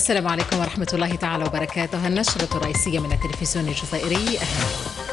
السلام عليكم ورحمة الله تعالى وبركاته. النشرة الرئيسية من التلفزيون الجزائري. أهلا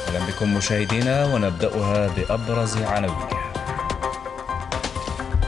أهلا بكم مشاهدينا ونبدأها بأبرز عناوينها.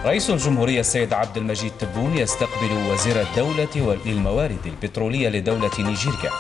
رئيس الجمهورية السيد عبد المجيد تبون يستقبل وزير الدولة للموارد البترولية لدولة نيجيريا.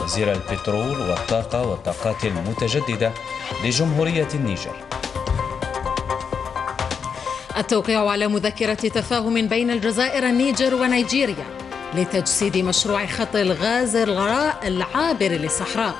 وزير البترول والطاقة والطاقات المتجددة لجمهورية النيجر. التوقيع على مذكرة تفاهم بين الجزائر النيجر ونيجيريا. لتجسيد مشروع خط الغاز العابر للصحراء.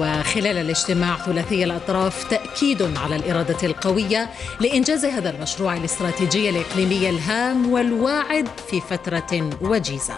وخلال الاجتماع ثلاثي الأطراف تأكيد على الإرادة القوية لإنجاز هذا المشروع الاستراتيجي الإقليمي الهام والواعد في فترة وجيزة.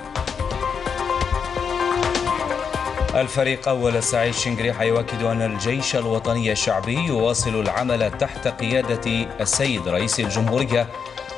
الفريق أول سعيد شنقريح يؤكد أن الجيش الوطني الشعبي يواصل العمل تحت قيادة السيد رئيس الجمهورية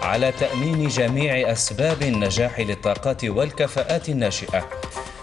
على تأمين جميع أسباب النجاح للطاقات والكفاءات الناشئة.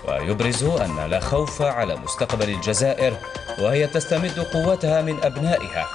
ويبرز أن لا خوف على مستقبل الجزائر وهي تستمد قوتها من أبنائها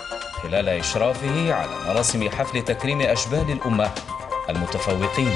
خلال إشرافه على مراسم حفل تكريم أشبال الأمة المتفوقين.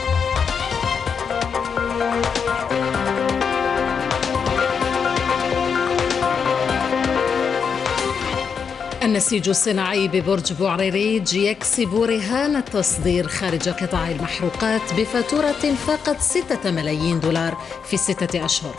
النسيج الصناعي ببرج بوعريريج يكسب رهان التصدير خارج قطاع المحروقات بفاتورة فاقت ستة ملايين دولار في ستة أشهر.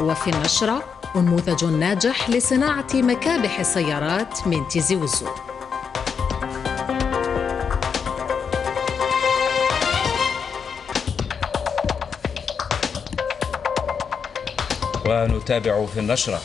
وفي النشرة نموذج ناجح لصناعة مكابح السيارات من تيزي وزو ونتابع في النشرة.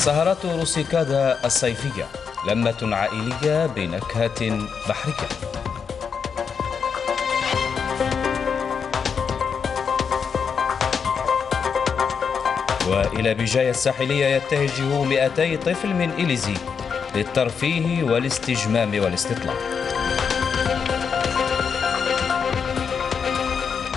سهرات روسيكادا الصيفية لمة عائلية بنكهة بحرية. وإلى بجاية الساحلية يتجه 200 طفل من إليزي للترفيه والاستجمام والاستطلاع.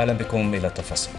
أهلا بكم إلى التفاصيل.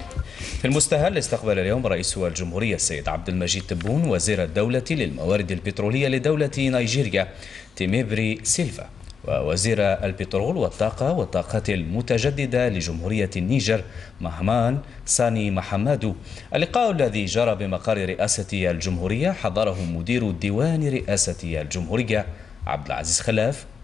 المستهل استقبل اليوم رئيس الجمهورية السيد عبد المجيد تبون وزير الدولة للموارد البترولية لدولة نيجيريا تيميبري سيلفا ووزير البترول والطاقة والطاقات المتجددة لجمهورية النيجر مهمان ساني محمدو. اللقاء الذي جرى بمقر رئاسة الجمهورية حضره مدير ديوان رئاسة الجمهورية عبد العزيز خلاف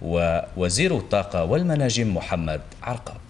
ووزير الطاقة والمناجم محمد عرقاب.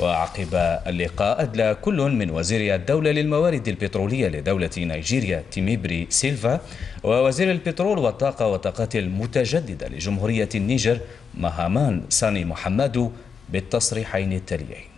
وعقب اللقاء أدلى كل من وزير الدولة للموارد البترولية لدولة نيجيريا تيميبري سيلفا. ووزير البترول والطاقة والطاقات المتجددة لجمهورية النيجر مهامان ساني محمد بالتصريحين التاليين.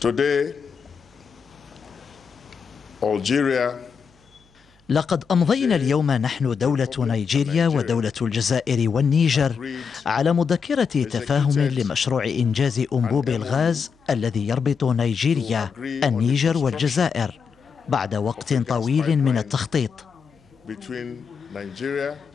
Today, Algeria لقد أمضينا اليوم نحن دولة نيجيريا ودولة الجزائر والنيجر على مذكرة تفاهم لمشروع إنجاز أنبوب الغاز الذي يربط نيجيريا النيجر والجزائر بعد وقت طويل من التخطيط.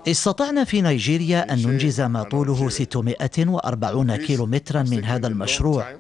استطعنا في نيجيريا أن ننجز ما طوله 640 كيلومترا من هذا المشروع.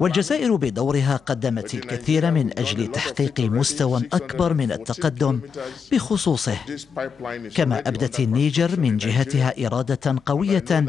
والجزائر بدورها قدمت الكثير من أجل تحقيق مستوى أكبر من التقدم بخصوصه. كما أبدت النيجر من جهتها إرادة قوية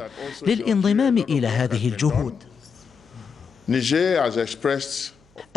للانضمام إلى هذه الجهود.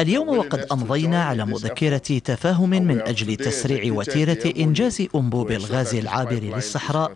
اليوم وقد أمضينا على مذكرة تفاهم من أجل تسريع وتيرة إنجاز أنبوب الغاز العابر للصحراء.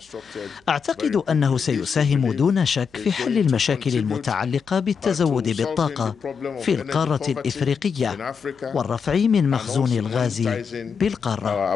أعتقد أنه سيساهم دون شك في حل المشاكل المتعلقة بالتزود بالطاقة في القارة الإفريقية والرفع من مخزون الغاز بالقارة.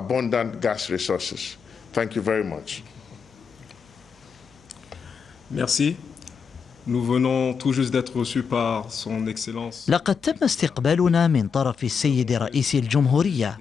Merci. لقد تم استقبالنا من طرف السيد رئيس الجمهورية.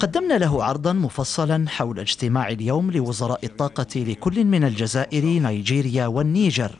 قدمنا له عرضا مفصلا حول اجتماع اليوم لوزراء الطاقة لكل من الجزائر نيجيريا والنيجر.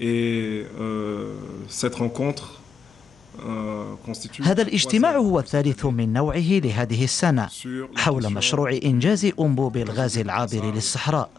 Et euh, cette rencontre هذا الاجتماع هو الثالث من نوعه لهذه السنة حول مشروع إنجاز أنبوب الغاز العابر للصحراء.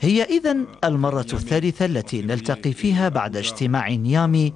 هي إذن المرة الثالثة التي نلتقي فيها بعد اجتماع نيامي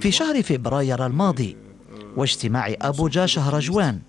في شهر فبراير الماضي واجتماع أبوجا شهر جوان.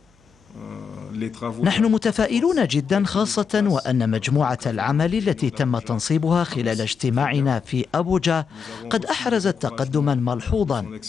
نحن متفائلون جدا خاصة وأن مجموعة العمل التي تم تنصيبها خلال اجتماعنا في أبوجا قد أحرزت تقدما ملحوظا.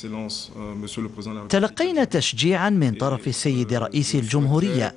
تلقينا تشجيعا من طرف السيد رئيس الجمهورية.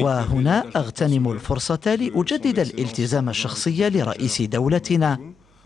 وهنا أغتنم الفرصة لأجدد الالتزام الشخصي لرئيس دولتنا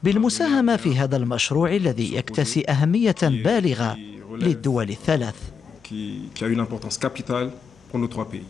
بالمساهمة في هذا المشروع الذي يكتسي أهمية بالغة للدول الثلاث. qui, a une importance capitale pour nos trois pays.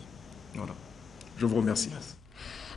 Voilà. Je vous remercie.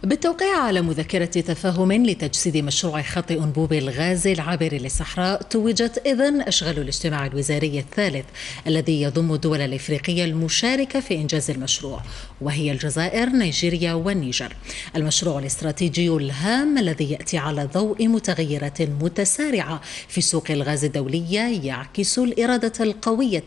بالتوقيع على مذكرة تفاهم لتجسيد مشروع خط أنبوب الغاز العابر للصحراء توجت إذن أشغال الاجتماع الوزاري الثالث الذي يضم الدول الإفريقية المشاركة في إنجاز المشروع وهي الجزائر نيجيريا والنيجر. المشروع الاستراتيجي الهام الذي يأتي على ضوء متغيرات متسارعة في سوق الغاز الدولية يعكس الإرادة القوية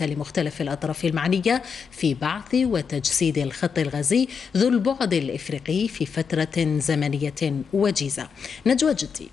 لمختلف الأطراف المعنية في بعث وتجسيد الخط الغازي ذو البعد الإفريقي في فترة فترة زمنية وجيزة. نجوى جدي.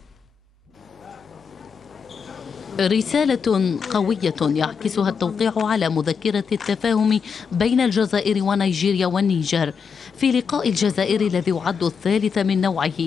رسالة قوية يعكسها التوقيع على مذكرة التفاهم بين الجزائر ونيجيريا والنيجر. في لقاء الجزائر الذي يعد الثالث من نوعه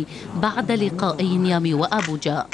بعد لقاء نيامي وأبوجا.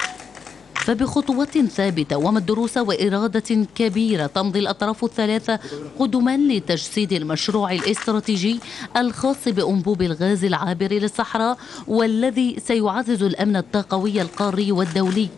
فبخطوات ثابتة ومدروسة وإرادة كبيرة. تمضي الأطراف الثلاثة قدما لتجسيد المشروع الاستراتيجي الخاص بأنبوب الغاز العابر للصحراء والذي سيعزز الأمن الطاقوي القاري والدولي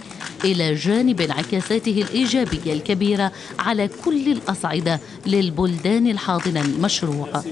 إلى جانب انعكاساته الإيجابية الكبيرة على كل الأصعدة للبلدان الحاضنة المشروع.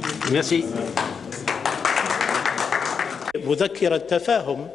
مذكرة تفاهم.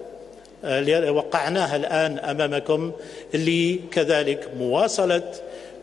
وقعناها الآن أمامكم اللي كذلك مواصلة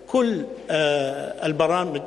كل آه، البرامج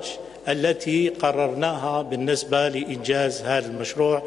التي قررناها بالنسبة لإنجاز هذا المشروع.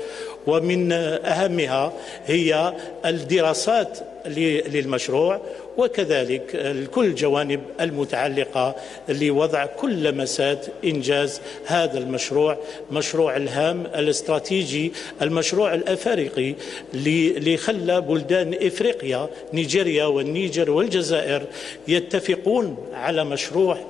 ومن أهمها هي الدراسات للمشروع وكذلك كل الجوانب المتعلقة لوضع كل لمسات إنجاز هذا المشروع مشروع الهام الاستراتيجي المشروع الأفريقي اللي خلى بلدان إفريقيا نيجيريا والنيجر والجزائر يتفقون على مشروع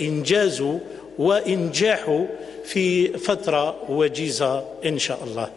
إنجازه وإنجاحه في فترة وجيزة إن شاء الله.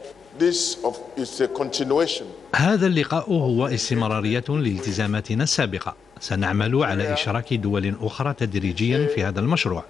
هذا اللقاء هو استمرارية لالتزاماتنا السابقة. سنعمل على إشراك دول أخرى تدريجيا في هذا المشروع.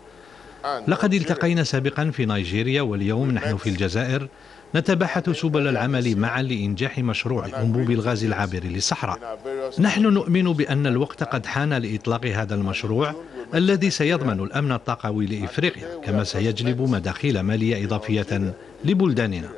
لقد التقينا سابقا في نيجيريا واليوم نحن في الجزائر. نتبحث سبل العمل معا لإنجاح مشروع أنبوب الغاز العابر للصحراء. نحن نؤمن بأن الوقت قد حان لإطلاق هذا المشروع الذي سيضمن الأمن الطاقوي لإفريقيا كما سيجلب مداخيل مالية إضافية لبلداننا.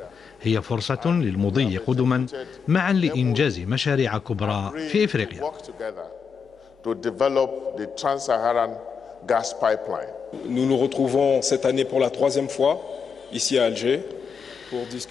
هي فرصة للمضي قدما معا لإنجاز مشاريع كبرى في إفريقيا. Nous nous retrouvons cette année pour la troisième fois ici à Alger.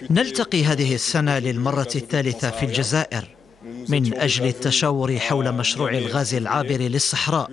نلتقي هذه السنة للمرة الثالثة في الجزائر من أجل التشاور حول مشروع الغاز العابر للصحراء.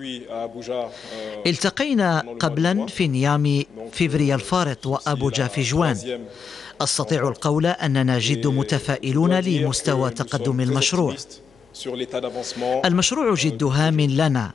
التقينا قبلا في نيامي فيفري الفارط وأبوجا في جوان. أستطيع القول أننا جد متفائلون لمستوى تقدم المشروع. المشروع جد هام لنا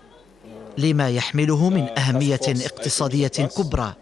لما يحمله من أهمية اقتصادية كبرى.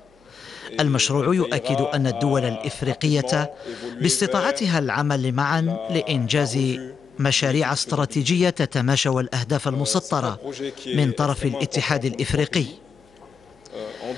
المشروع يؤكد أن الدول الإفريقية باستطاعتها العمل معا لإنجاز مشاريع استراتيجية تتماشى الأهداف المسطرة من طرف الاتحاد الإفريقي.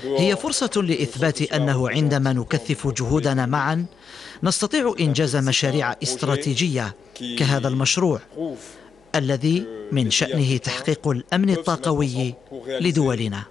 هي فرصة لإثبات أنه عندما نكثف جهودنا معا نستطيع إنجاز مشاريع استراتيجية كهذا المشروع الذي من شأنه تحقيق الأمن الطاقوي لدولنا.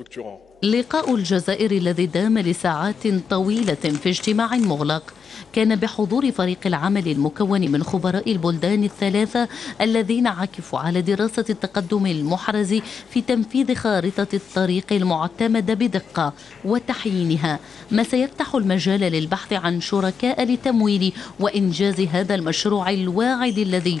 لقاء الجزائر الذي دام لساعات طويلة في اجتماع مغلق. كان بحضور فريق العمل المكون من خبراء البلدان الثلاثة الذين عكفوا على دراسة التقدم المحرز في تنفيذ خارطة الطريق المعتمدة بدقة وتحيينها. ما سيفتح المجال للبحث عن شركاء لتمويل وإنجاز هذا المشروع الواعد الذي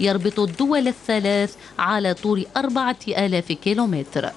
يربط الدول الثلاث على طول أربعة آلاف كيلومتر.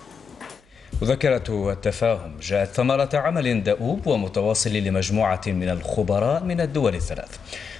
مذكرة التفاهم جاءت ثمرة عمل دؤوب ومتواصل لمجموعة من الخبراء من الدول الثلاث.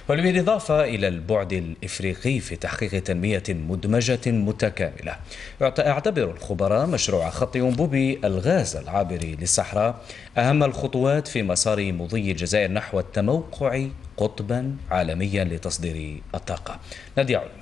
وبالإضافة إلى البعد الإفريقي في تحقيق تنمية مدمجة متكاملة. يعتبر الخبراء مشروع خط أنبوب الغاز العابر للصحراء أهم الخطوات في مسار مضي الجزائر نحو التموقع قطبا عالميا لتصدير الطاقة. نادي علمي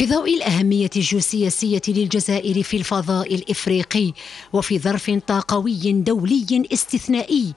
في ضوء الأهمية الجيوسياسية للجزائر في الفضاء الإفريقي وفي ظرف طاقوي دولي استثنائي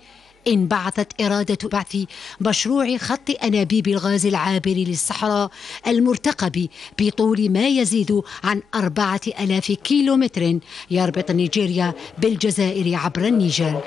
انبعثت إرادة بعث مشروع خط أنابيب الغاز العابر للصحراء المرتقب بطول ما يزيد عن أربعة ألاف كيلومتر يربط نيجيريا بالجزائر عبر النيجر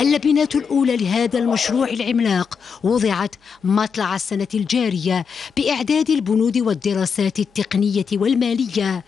اللبنات الأولى لهذا المشروع العملاق وضعت مطلع السنة الجارية بإعداد البنود والدراسات التقنية والمالية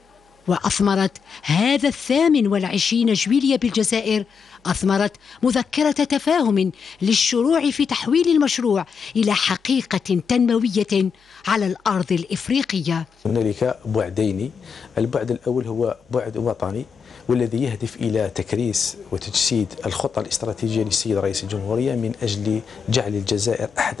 وأثمرت هذا الثامن والعشرين جويلية بالجزائر أثمرت مذكرة تفاهم للشروع في تحويل المشروع إلى حقيقة تنموية على الأرض الإفريقية. هنالك بعدين البعد الأول هو بعد وطني. والذي يهدف إلى تكريس وتجسيد الخطة الاستراتيجية للسيد رئيس الجمهورية من أجل جعل الجزائر أحد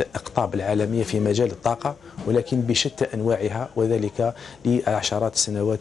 الأقطاب العالمية في مجال الطاقة ولكن بشتى أنواعها وذلك لعشرات السنوات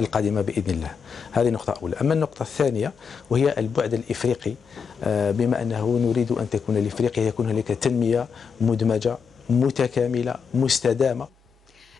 القادمة بإذن الله. هذه نقطة أولى. أما النقطة الثانية وهي البعد الإفريقي آه، بما أنه نريد أن تكون لإفريقيا يكون هناك تنمية مدمجة متكاملة مستدامة.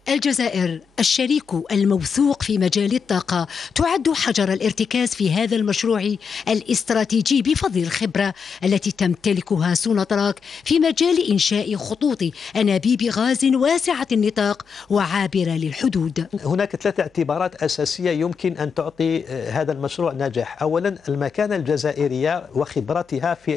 الجزائر الشريك الموثوق في مجال الطاقة تعد حجر الارتكاز في هذا المشروع الاستراتيجي بفضل الخبرة التي تمتلكها سوناتراك في مجال إنشاء خطوط أنابيب غاز واسعة النطاق وعابرة للحدود. هناك ثلاث اعتبارات أساسية يمكن أن تعطي آه، هذا المشروع نجاح. أولا المكانة الجزائرية وخبرتها في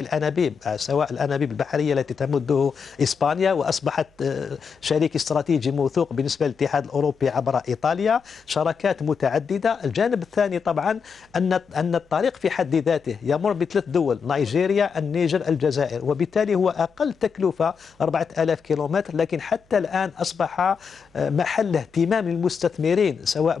الأنابيب آه، سواء الأنابيب البحرية التي تمده إسبانيا وأصبحت آه، شريك استراتيجي موثوق بالنسبة بالنسبة للاتحاد الأوروبي عبر إيطاليا. شراكات متعددة. الجانب الثاني طبعا أن أن الطريق في حد ذاته يمر بثلاث دول نيجيريا النيجر الجزائر. وبالتالي هو أقل تكلفة 4000 كيلومتر لكن حتى الآن أصبح محل اهتمام المستثمرين سواء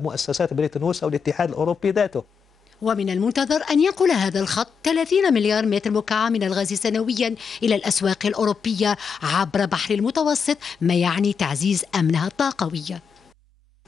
مؤسسات بريتون أو الاتحاد الأوروبي ذاته. ومن المنتظر أن ينقل هذا الخط 30 مليار متر مكعب من الغاز سنويا إلى الأسواق الأوروبية عبر بحر المتوسط ما يعني تعزيز أمنها الطاقوي.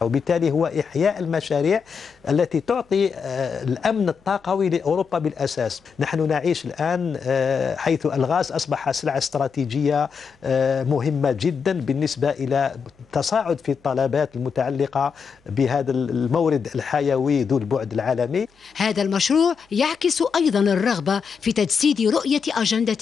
وبالتالي هو إحياء المشاريع التي تعطي آه، الأمن الطاقوي لأوروبا بالأساس. نحن نعيش الآن آه، حيث الغاز أصبح سلعة استراتيجية آه، مهمة جدا بالنسبة إلى تصاعد في الطلبات المتعلقة بهذا المورد الحيوي ذو البعد العالمي. هذا المشروع يعكس أيضا الرغبة في تجسيد رؤية أجندة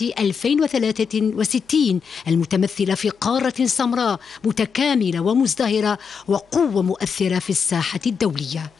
2063 المتمثلة في قارة سمراء متكاملة ومزدهرة وقوة مؤثرة في الساحة الدولية.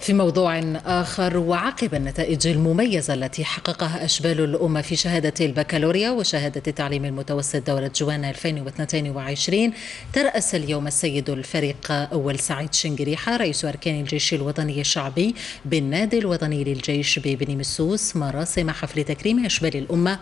في موضوع آخر وعقب النتائج المميزة التي حققها أشبال الأمة في شهادة البكالوريا وشهادة التعليم المتوسط دورة جوان 2022 ترأس اليوم السيد الفريق أول سعيد شنقريحة رئيس أركان الجيش الوطني الشعبي بالنادي الوطني للجيش ببني مسوس مراسم حفل تكريم أشبال الأمة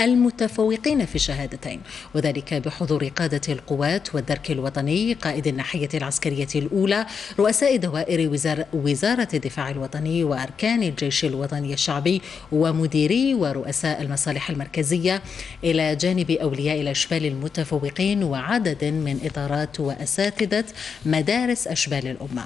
المتفوقين في الشهادتين وذلك بحضور قادة القوات والدرك الوطني قائد الناحية العسكرية الأولى رؤساء دوائر وزارة وزارة الدفاع الوطني وأركان الجيش الوطني الشعبي ومديري ورؤساء المصالح المركزية إلى جانب أولياء الأشبال المتفوقين وعدد من إدارات وأساتذة مدارس أشبال الأمة.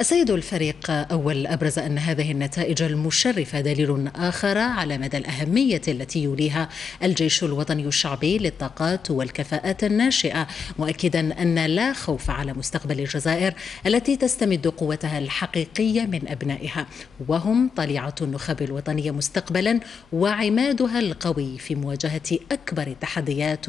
السيد الفريق أول أبرز أن هذه النتائج المشرفة دليل آخر على مدى الأهمية التي يوليها الجيش الوطني الشعبي للطاقات والكفاءات الناشئة مؤكدا أن لا خوف على مستقبل الجزائر التي تستمد قوتها الحقيقية من أبنائها. وهم طليعة النخب الوطنية مستقبلا وعمادها القوي في مواجهة أكبر التحديات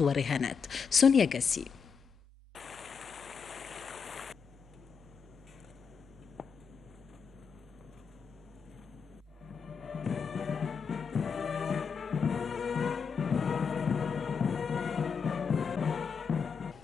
والرهانات سونيا جاسي.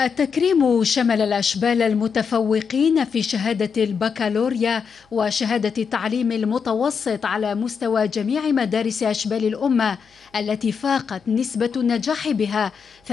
التكريم شمل الأشبال المتفوقين في شهادة البكالوريا وشهادة التعليم المتوسط على مستوى جميع مدارس أشبال الأمة التي فاقت نسبة النجاح بها 98.17%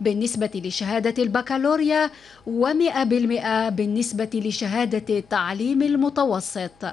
بالنسبة لشهادة البكالوريا و100% بالنسبة لشهادة التعليم المتوسط.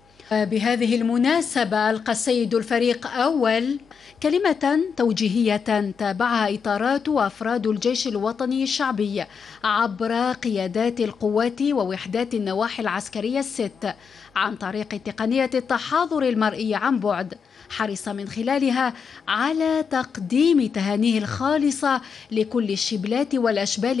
بهذه المناسبة ألقى السيد الفريق أول كلمة توجيهية تابعها إطارات وأفراد الجيش الوطني الشعبي عبر قيادات القوات ووحدات النواحي العسكرية الست عن طريق تقنية التحاضر المرئي عن بعد. حرص من خلالها على تقديم تهانيه الخالصة لكل الشبلات والأشبال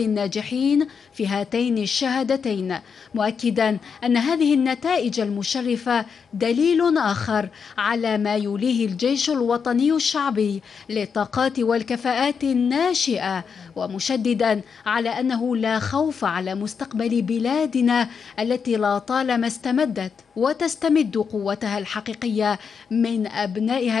الناجحين في هاتين الشهادتين مؤكدا أن هذه النتائج المشرفة دليل آخر على ما يوليه الجيش الوطني الشعبي للطاقات والكفاءات الناشئة ومشددا على أنه لا خوف على مستقبل بلادنا التي لا طالما استمدت وتستمد قوتها الحقيقية من أبنائها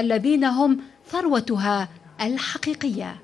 الذين هم ثروتها الحقيقية.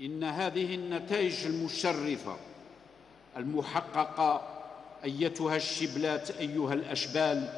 إن هذه النتائج المشرفة المحققة أيتها الشبلات أيها الأشبال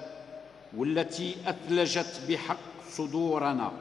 والتي أثلجت بحق صدورنا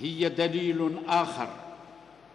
هي دليل آخر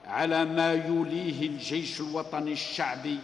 على ما يوليه الجيش الوطني الشعبي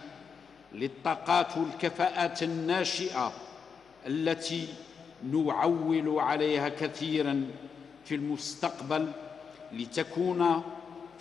للطاقات والكفاءات الناشئة التي نعول عليها كثيرا في المستقبل لتكون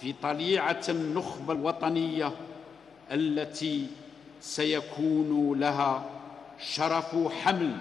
في طليعة النخبة الوطنية التي سيكون لها شرف حمل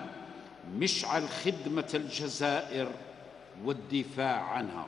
مشعل خدمة الجزائر والدفاع عنها.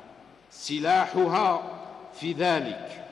سلاحها في ذلك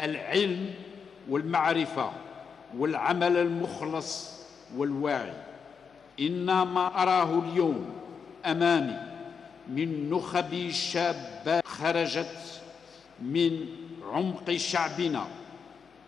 العلم والمعرفة والعمل المخلص والواعي. إن ما أراه اليوم أمامي من نخب شابة خرجت من عمق شعبنا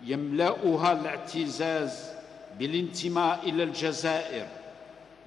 يملأها الاعتزاز بالانتماء إلى الجزائر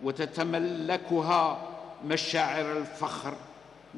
وتتملكها مشاعر الفخر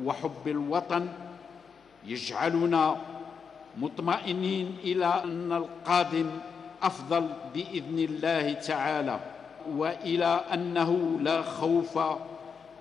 وحب الوطن يجعلنا مطمئنين إلى أن القادم أفضل بإذن الله تعالى وإلى أنه لا خوف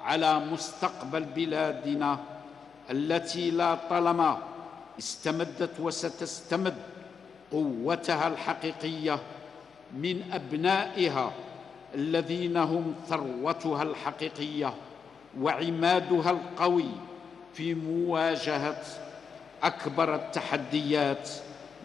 على مستقبل بلادنا التي لا طالما استمدت وستستمد قوتها الحقيقية من أبنائها الذين هم ثروتها الحقيقية وعمادها القوي في مواجهة أكبر التحديات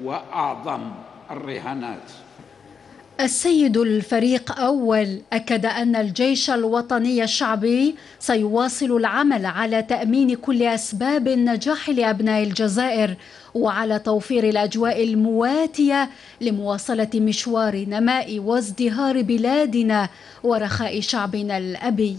وأعظم الرهانات. السيد الفريق أول أكد أن الجيش الوطني الشعبي سيواصل العمل على تأمين كل أسباب النجاح لأبناء الجزائر وعلى توفير الأجواء المواتية لمواصلة مشوار نماء وازدهار بلادنا ورخاء شعبنا الأبي.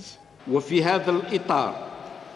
وفي هذا الإطار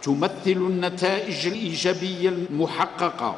تمثل النتائج الإيجابية المحققة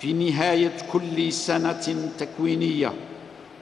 في نهاية كل سنة تكوينية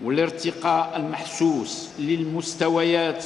والارتقاء المحسوس للمستويات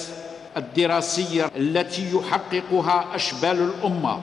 الدراسية التي يحققها أشبال الأمة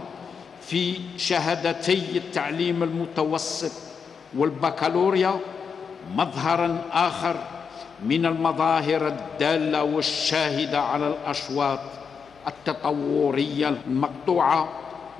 في شهادتي التعليم المتوسط والبكالوريا مظهرا آخر من المظاهر الدالة والشاهدة على الأشواط التطورية المقطوعة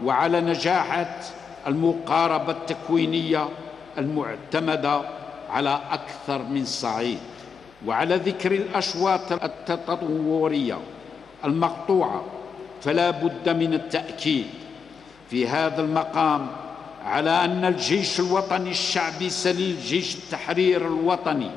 وعلى نجاحات المقاربة التكوينية المعتمدة على أكثر من صعيد. وعلى ذكر الأشواط التطورية المقطوعة فلا بد من التأكيد في هذا المقام على أن الجيش الوطني الشعبي سليل جيش التحرير الوطني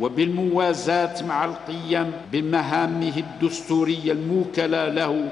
وبالموازاة مع القيام بمهامه الدستورية الموكلة له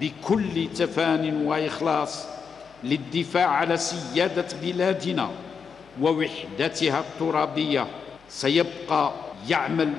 بكل تفان وإخلاص للدفاع على سيادة بلادنا ووحدتها الترابية. سيبقى يعمل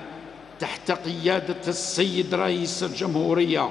تحت قيادة السيد رئيس الجمهورية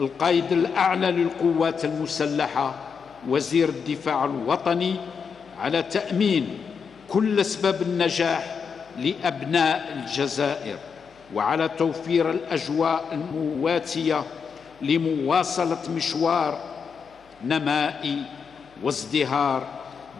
القائد الأعلى للقوات المسلحة وزير الدفاع الوطني على تأمين كل أسباب النجاح لأبناء الجزائر وعلى توفير الأجواء المواتية لمواصلة مشوار نمائي وازدهار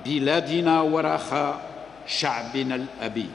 بلادنا ورخاء شعبنا الأبي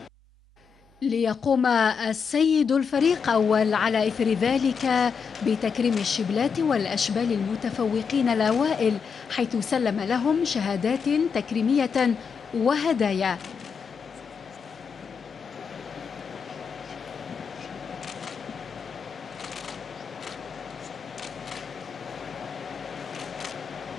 ليقوم السيد الفريق أول على إثر ذلك بتكريم الشبلات والأشبال المتفوقين الأوائل حيث سلم لهم شهادات تكريمية وهدايا.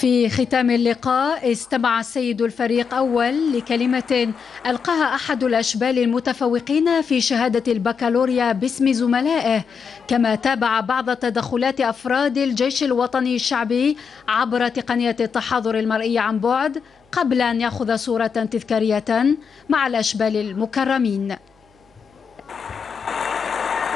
في ختام اللقاء استمع السيد الفريق أول لكلمة ألقاها أحد الأشبال المتفوقين في شهادة البكالوريا باسم زملائه. كما تابع بعض تدخلات أفراد الجيش الوطني الشعبي عبر تقنية التحاضر المرئي عن بعد قبل أن يأخذ صورة تذكارية مع الأشبال المكرمين.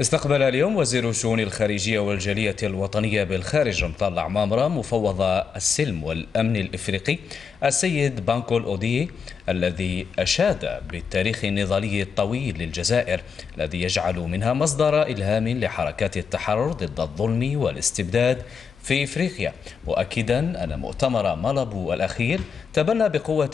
استقبل اليوم وزير الشؤون الخارجية والجالية الوطنية بالخارج رمضان العمامرة مفوض السلم والأمن الإفريقي السيد بانكو الأودي الذي أشاد بالتاريخ النضالي الطويل للجزائر الذي يجعل منها مصدر إلهام لحركات التحرر ضد الظلم والاستبداد في إفريقيا. مؤكدا أن مؤتمر مالابو الأخير تبنى بقوة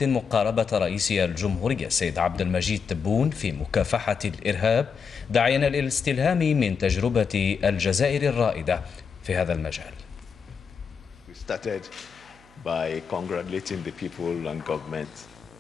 مقاربة رئيس الجمهورية السيد عبد المجيد تبون في مكافحة الإرهاب داعيا للاستلهام من تجربة الجزائر الرائدة في هذا المجال.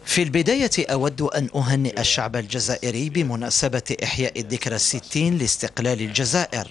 في البداية أود أن أهنئ الشعب الجزائري بمناسبة إحياء الذكرى الستين لاستقلال الجزائر.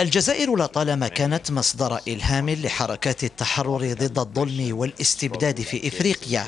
الجزائر لطالما كانت مصدر إلهام لحركات التحرر ضد الظلم والاستبداد في إفريقيا.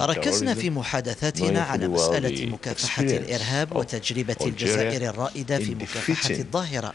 ركزنا في محادثاتنا على مسألة مكافحة الإرهاب وتجربة الجزائر الرائدة في مكافحة الظاهرة.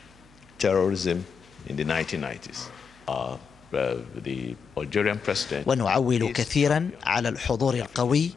ونعول كثيرا على الحضور القوي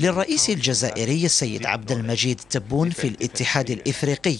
للرئيس الجزائري السيد عبد المجيد تبون في الاتحاد الإفريقي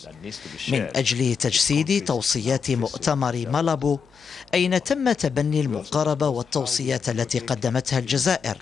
من أجل تجسيد توصيات مؤتمر مالابو أين تم تبني المقاربة والتوصيات التي قدمتها الجزائر؟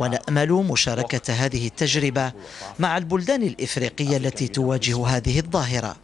ونأمل مشاركة هذه التجربة مع البلدان الإفريقية التي تواجه هذه الظاهرة.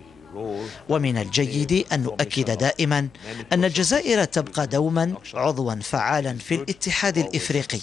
ومن الجيد أن نؤكد دائما أن الجزائر تبقى دوما عضوا فعالا في الاتحاد الإفريقي.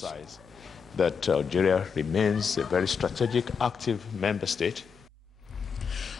That Algeria remains a very strategic active member state.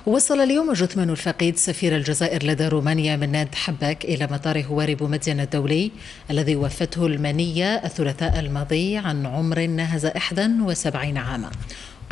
وصل اليوم جثمان الفقيد سفير الجزائر لدى رومانيا مناد حبك إلى مطار هواري بومدين الدولي الذي وفته المنية الثلاثاء الماضي عن عمر ناهز 71 عاما.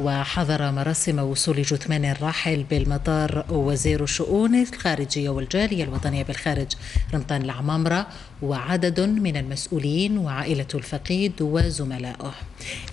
وحضر مراسم وصول جثمان الراحل بالمطار وزير الشؤون الخارجية والجالية الوطنية بالخارج رمضان العمامرة وعدد من المسؤولين وعائلة الفقيد وزملائه.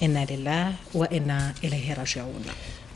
إنا لله وإنا إليه راجعون.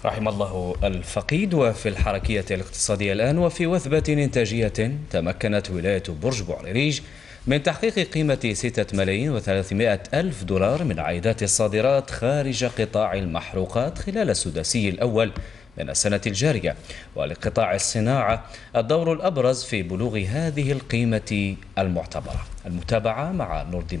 رحم الله الفقيد. وفي الحركية الاقتصادية الآن وفي وثبة إنتاجية تمكنت ولاية برج بوعريريج من تحقيق قيمة 6 ملايين و300 ألف دولار من عائدات الصادرات خارج قطاع المحروقات خلال السداسي الأول من السنة الجارية. ولقطاع الصناعة الدور الأبرز في بلوغ هذه القيمة المعتبرة. المتابعة مع نور الدين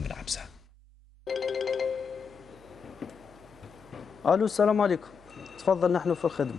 بن عبسة. ألو السلام عليكم. تفضل نحن في الخدمة.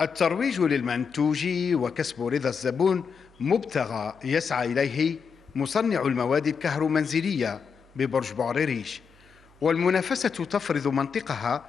الترويج للمنتوج وكسب رضا الزبون مبتغى يسعى إليه مصنع المواد الكهرومنزلية ببرج بوعريريش والمنافسة تفرض منطقها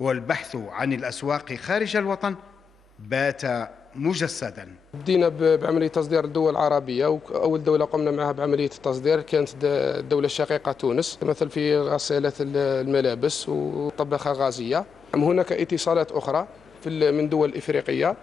والبحث عن الأسواق خارج الوطن بات مجسدا. بدينا بعملية تصدير الدول العربية وأول دولة قمنا معها بعملية التصدير كانت الدولة الشقيقة تونس مثل في غسالة الملابس وطبخة غازية هناك اتصالات أخرى في من دول إفريقية؟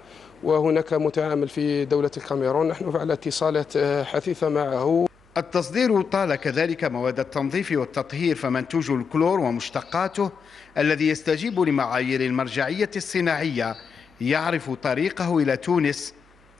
وهناك متعامل في دولة الكاميرون؟ نحن على اتصالات حثيثة معه. التصدير طال كذلك مواد التنظيف والتطهير فمنتوج الكلور ومشتقاته الذي يستجيب لمعايير المرجعية الصناعية. يعرف طريقه إلى تونس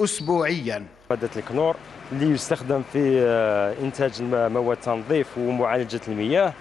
أسبوعيا. مادة الكنور اللي يستخدم في آه، إنتاج مواد التنظيف ومعالجة المياه. آه،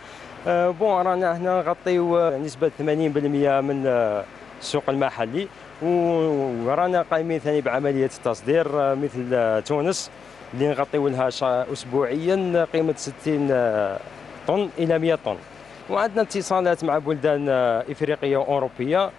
بون رانا هنا نغطيو نسبة 80% من آه، السوق المحلي. ورانا قايمين ثاني بعملية التصدير مثل تونس اللي نغطيو لها أسبوعيا قيمة 60 طن إلى 100 طن. وعندنا اتصالات مع بلدان إفريقية وأوروبية.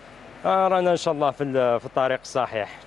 آه، رانا إن شاء الله في الطريق الصحيح.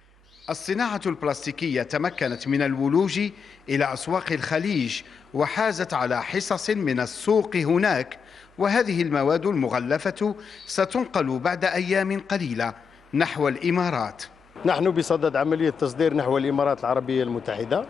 الصناعة البلاستيكية تمكنت من الولوج إلى أسواق الخليج وحازت على حصص من السوق هناك وهذه المواد المغلفة ستنقل بعد أيام قليلة نحو الإمارات. نحن بصدد عملية تصدير نحو الإمارات العربية المتحدة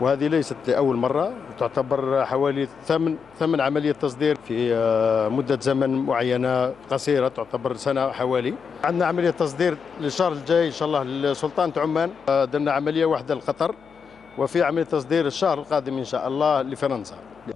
وهذه ليست لأول مرة تعتبر حوالي ثمن ثمن عملية تصدير في آه، مدة زمن معينة قصيرة تعتبر سنة حوالي. عندنا عملية تصدير للشهر الجاي إن شاء الله لسلطنة عمان آه، درنا عملية واحدة لقطر. وفي عملية تصدير الشهر القادم إن شاء الله لفرنسا.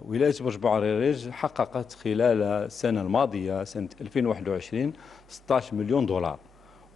ولاية برج بعريريج حققت خلال السنة الماضية سنة 2021 16 مليون دولار.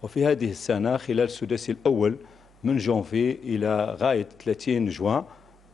وفي هذه السنة خلال السداسي الأول من جونفي إلى غاية 30 جوان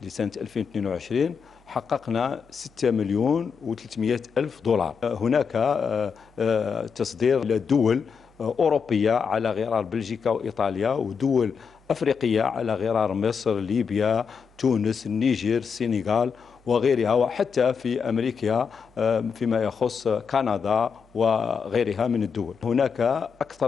لسنة 2022 حققنا 6 مليون و300 ألف دولار. هناك آه، آه، تصدير إلى دول أوروبية على غرار بلجيكا وإيطاليا ودول أفريقية على غرار مصر ليبيا تونس النيجر السنغال وغيرها وحتى في أمريكا آه، فيما يخص كندا وغيرها من الدول. هناك أكثر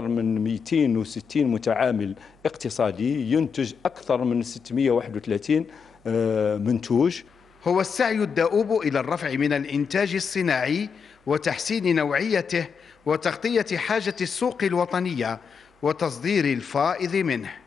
من 260 متعامل اقتصادي ينتج أكثر من 631 آه، منتوج. هو السعي الدؤوب إلى الرفع من الإنتاج الصناعي وتحسين نوعيته وتغطية حاجة السوق الوطنية وتصدير الفائض منه.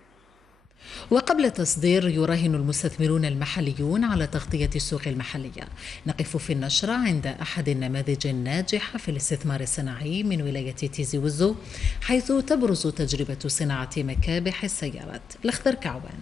وقبل التصدير يراهن المستثمرون المحليون على تغطية السوق المحلية. نقف في النشرة عند أحد النماذج الناجحة في الاستثمار الصناعي من ولاية تيزي وزو حيث تبرز تجربة صناعة مكابح السيارات. الأخضر كعوان.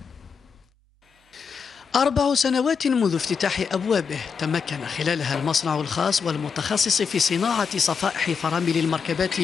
أربع سنوات منذ افتتاح أبوابه تمكن خلالها المصنع الخاص والمتخصص في صناعة صفائح فرامل المركبات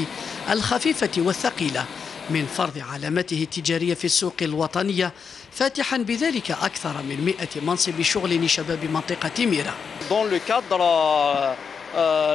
الخفيفة والثقيلة. من فرض علامته التجارية في السوق الوطنية فاتحا بذلك أكثر من 100 منصب شغل لشباب منطقة ميرا. دون لو كادر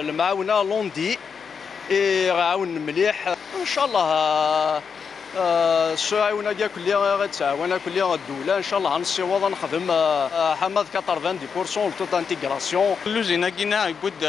المعاونة لوندي يعاون مليح ان شاء الله الشعاونه ديال كل غتعاون كل الدولة ان شاء الله غنصيوض نخدم حماد 90% توت انتيغراسيون اللوزينه كينا بود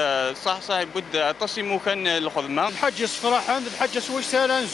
صح صح بود تصي مكان الخدمه الحاج صفراحان الحاج سويش سالان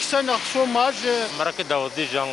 كسانا شوماج مراك داو ديجا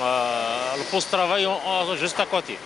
البوست ترافاي جوست اكوتي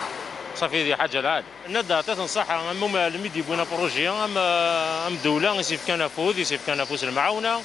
صافي دي حاجة العاد ندا تنصح ام الميدي بونا بروجي ام ام دوله يسيف كان فوز يسيف كان فوز المعاونه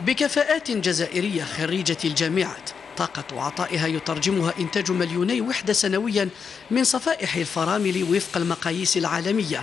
بكفاءات جزائرية خريجة الجامعات طاقة عطائها يترجمها إنتاج مليوني وحدة سنويا من صفائح الفرامل وفق المقاييس العالمية.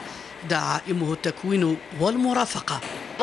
دعائمه التكوين والمرافقة.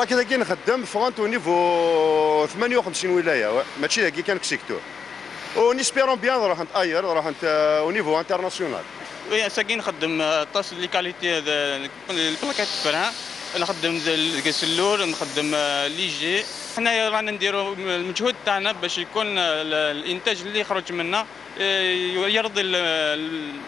كذا كي نخدم فرونت نيفو 58 ولاية ماشي كي كان سيكتور ونسبيرون بيان اير نروح انت أو نيفو انترناسيونال ساكي نخدم طاس لي كاليتي البلاكات فران نخدم السلور نخدم ليجي حنا رانا نديروا المجهود تاعنا باش يكون الإنتاج اللي يخرج منا يرضي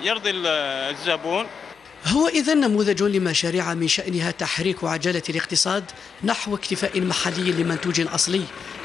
يرضي الزبون. هو إذا نموذج لمشاريع من شأنها تحريك عجلة الاقتصاد نحو اكتفاء محلي لمنتوج أصلي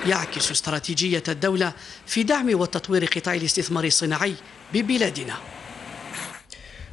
يعكس استراتيجية الدولة في دعم وتطوير قطاع الاستثمار الصناعي ببلادنا.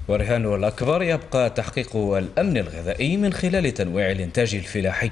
ورهانه الأكبر يبقى تحقيق الأمن الغذائي من خلال تنويع الإنتاج الفلاحي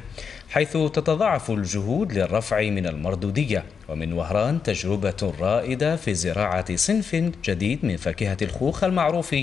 حيث تتضاعف الجهود للرفع من المردودية. ومن وهران تجربة رائدة في زراعة صنف جديد من فاكهة الخوخ المعروف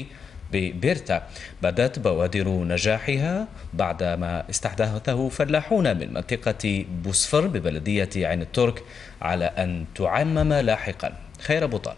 ببيرتا. بدت بوادر نجاحها بعدما استحدثه فلاحون من منطقة بوسفر ببلدية عين الترك على أن تعمم لاحقا. خير بطل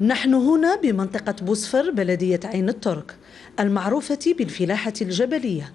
نحن هنا بمنطقة بوسفر بلدية عين الترك المعروفة بالفلاحة الجبلية.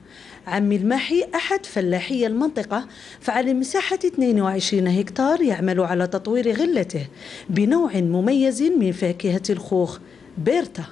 عمي الماحي أحد فلاحي المنطقة فعلى مساحة 22 هكتار يعمل على تطوير غلته بنوع مميز من فاكهة الخوخ. بيرتا.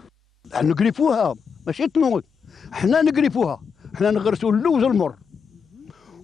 نقرفوها. ماشي تموت. إحنا نقرفوها. إحنا نغرسوا اللوز المر.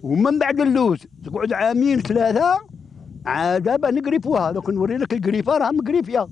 ومن بعد اللوز تقعد عامين ثلاثة عاد نقرفوها. دوك نوري لك القريفة راه مقريفية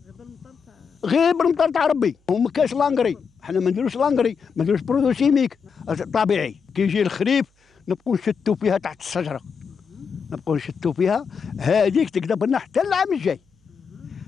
غير بالمطر تاع ربي. وما كاش لانغري. إحنا ما نديروش l'engrais ما نديروش produits chimiques طبيعي. كي يجي الخريف نبقوا نشتوا فيها تحت الشجرة. نبقوا نشتوا فيها. هذيك تقدب لنا حتى العام الجاي.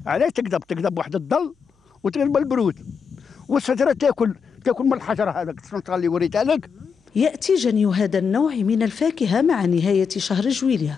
علاش تقدب؟ تقدب واحد الظل. وتقدب البرود. والشجرة تاكل تاكل من الحجره هذاك اللي وريتها لك يأتي جني هذا النوع من الفاكهة مع نهاية شهر جويليا.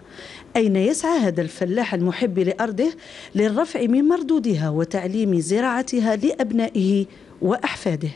أين يسعى هذا الفلاح المحب لأرضه للرفع من مردودها وتعليم زراعتها لأبنائه وأحفاده؟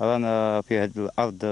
رانا في هذه الأرض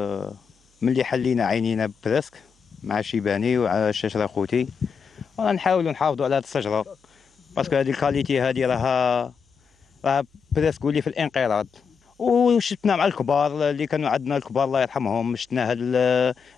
ملي حلينا عينينا parce que مع شيباني ومع الشجرة خوتي نحاولوا نحافظوا على هذه الشجرة. parce que هذه ال qualité هذه راها راها parce que ولي في الانقراض. وشفنا مع الكبار اللي كانوا عندنا الكبار الله يرحمهم. شفنا هاد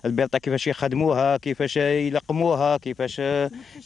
البيرطة كيفاش يخدموها كيفاش يلقموها كيفاش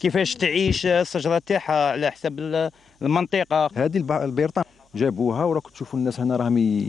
كيفاش تعيش الشجرة تاعها على حسب المنطقة. هذه البيرطة جابوها وراكم تشوفوا الناس هنا راهم ي...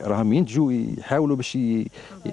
راهم ينتجوا يحاولوا باش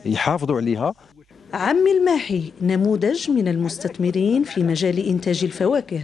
يحافظوا عليها. عمي الماحي نموذج من المستثمرين في مجال إنتاج الفواكه.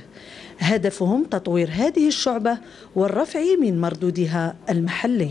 هدفهم تطوير هذه الشعبة والرفع من مردودها المحلي.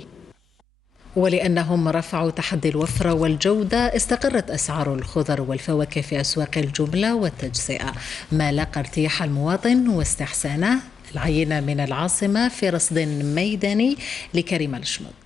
ولأنهم رفعوا تحدي الوفرة والجودة استقرت أسعار الخضر والفواكه في أسواق الجملة والتجزئة ما لاقى ارتياح المواطن واستحسانه العينة من العاصمة في رصد ميداني لكريم الشمط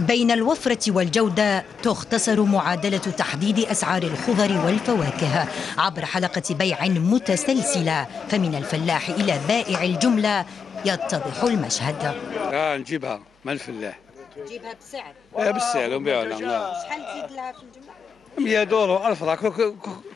بين الوفرة والجودة تختصر معادلة تحديد أسعار الخضر والفواكه عبر حلقة بيع متسلسلة. فمن الفلاح إلى بائع الجملة يتضح المشهد. آه نجيبها. من الفلاح. تجيبها بالسعر؟ إيه بالسعر ونبيعها لهم شحال تزيد لها في الجملة؟ 100 دولار 1000 راك.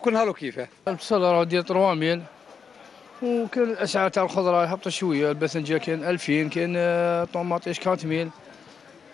كل نهار كيفاه البصل راه ديال 3000 وكان الأسعار تاع الخضرة هبطت شوية. الباذنجان كاين 2000 كاين طوماطيش 4000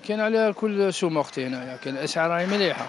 كاين على كل سوم أختي هنايا كاين الأسعار راهي مليحة.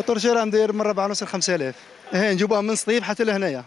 الطرشي راه ندير من 4 ونص ل 5000 إيه نجيبوها من سطيف حتى لهنايا.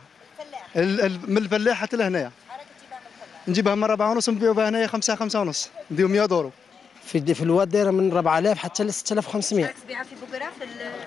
من الفلاح حتى لهنايا. نجيبها من 4 ونص نبيعوا بها هنايا 5 5 ونص. نديروا 100 دورو. في في الواد دايرة من 4000 حتى ل 6500 تبيعها في بوكرا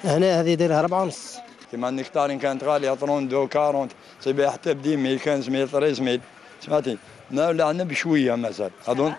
هنا هذه دايرها 4 ونص. كيما النكتارين كانت غالية 32 40 تبيع حتى ب 10 000 15 000 13 000 سمعتي؟ ولا عندنا بشوية مثلا اظن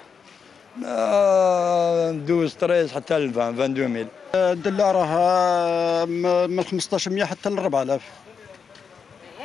ندوز 13 حتى ل 20 22000 الدلة راه من 1500 حتى ل 4000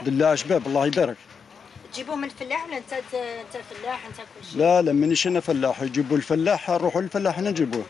دلة شباب الله يبارك. تجيبوه من الفلاح ولا انت انت فلاح؟ انت كل شيء؟ لا لا مانيش أنا فلاح. يجيبوا الفلاح نروحوا للفلاح حنا نجيبوه.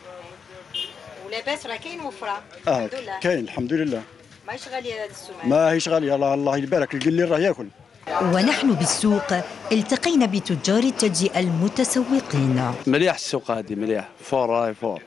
ولاباس راه كاين وفره آه الحمد لله. كاين الحمد لله. ماهيش غالية هذه السمعة. ما هيش غالية الله الله يبارك. القليل راه ياكل. ونحن بالسوق التقينا بتجار التجزئة المتسوقين. مليح السوق هذه مليح. fort راهي fort.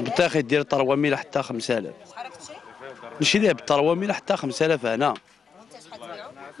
بتاخي دير trois mille حتى 5000 نشريها بال trois mille حتى 5000 هنا.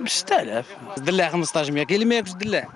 ب 6000 دلاع 1500 كاين اللي ما ياكلش دلاع.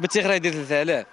بتيغ راه يدير 3000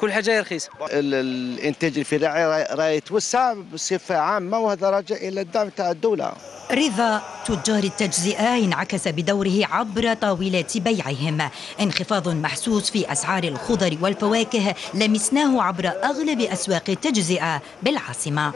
كل حاجة رخيصة. الإنتاج الفلاحي راه يتوسع بصفة عامة وهذا راجع إلى الدعم تاع الدولة. رضا تجار التجزئة انعكس بدوره عبر طاولات بيعهم. انخفاض محسوس في أسعار الخضر والفواكه لمسناه عبر أغلب أسواق التجزئة بالعاصمة.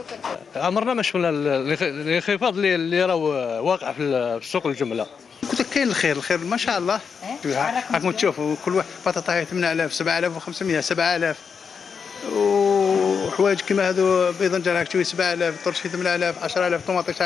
عمرنا ما شفنا الانخفاض اللي, اللي راه واقع في السوق الجملة. قلت لك كاين الخير الخير ما شاء الله. راكم تشوفوا كل واحد. بطاطا 8000 7500 7000 وحوايج كيما هذو بيضنجان هاك شوية 7000 طرشي 8000 10000 طوماطيش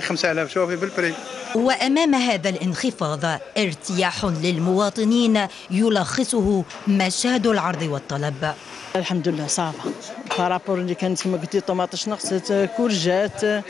5000 شوفي بال prix وأمام هذا الانخفاض ارتياح للمواطنين يلخصه مشهد العرض والطلب. الحمد لله ça va. par rapport اللي كانت كما قلتي طوماطيش نقصت courgettes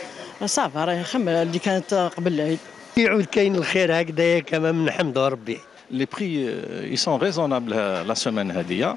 صافا راهي خم اللي كانت قبل العيد. يعود كاين الخير هكذايا كما من حمد ربي. لي بري sont raisonnables la semaine هذه.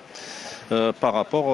Rapport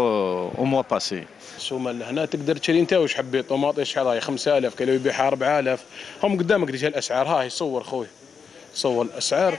au mois passé. السومه اللي هنا تقدر تشري انت وش حبيت؟ طماطم شحال هاي 5000 كيلو يبيعها 4000 هم قدامك ديش الاسعار هاي صور خوي. صور الأسعار.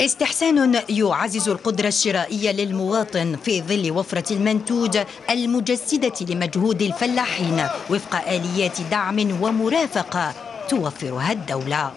استحسان يعزز القدرة الشرائية للمواطن في ظل وفرة المنتوج المجسدة لمجهود الفلاحين وفق آليات دعم ومرافقة توفرها الدولة.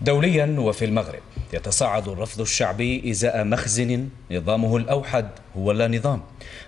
دوليا وفي المغرب. يتصاعد الرفض الشعبي إزاء مخزن نظامه الأوحد هو لا نظام.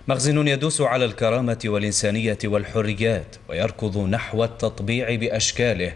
مخزن يدوس على الكرامة والإنسانية والحريات ويركض نحو التطبيع بأشكاله.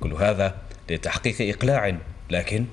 كل هذا لتحقيق إقلاع لكن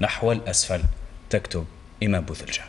نحو الأسفل. تكتب إمام بوثلجة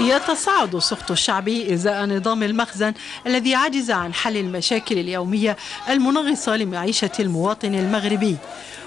يتصاعد السخط الشعبي إزاء نظام المخزن الذي عجز عن حل المشاكل اليومية المنغصة لمعيشة المواطن المغربي.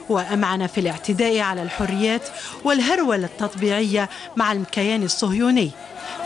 وأمعن في الاعتداء على الحريات والهرولة التطبيعية مع الكيان الصهيوني.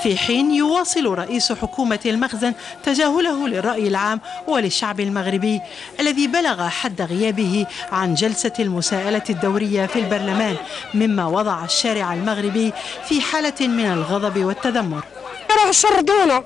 في حين يواصل رئيس حكومة المخزن تجاهله للرأي العام وللشعب المغربي الذي بلغ حد غيابه عن جلسة المساءلة الدورية في البرلمان مما وضع الشارع المغربي في حالة من الغضب والتذمر. راح شردونا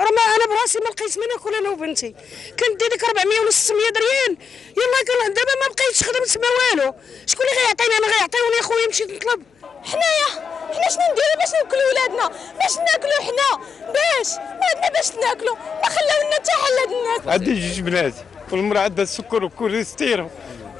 راه أنا براسي ما لقيت من ناكل أنا وبنتي. كندي ديك 400 ولا 600 ريال يلا دابا ما بقيتش خدمت ما والو. شكون اللي غيعطيني؟ أنا غيعطيوني أخويا مشيت نطلب. حنايا. حنا شنو نديرو باش ناكلو ولادنا؟ باش ناكلو حنا؟ باش! ولادنا باش ناكلو! ما خلاو لنا حتى حل هاد الناس. عندي جوج بنات. والمرأة عندها السكر وكوليستيرول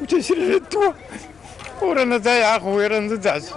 وتشري الدواء. ورانا ضايعة خويا رانا ندعس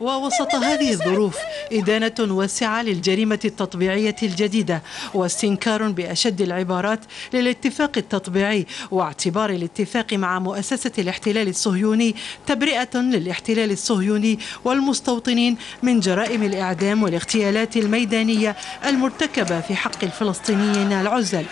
ووسط هذه الظروف إدانة واسعة للجريمة التطبيعية الجديدة واستنكار بأشد العبارات للاتفاق التطبيعي واعتبار الاتفاق مع مؤسسة الاحتلال الصهيوني تبرئة للاحتلال الصهيوني والمستوطنين من جرائم الإعدام والاغتيالات الميدانية المرتكبة في حق الفلسطينيين العزل.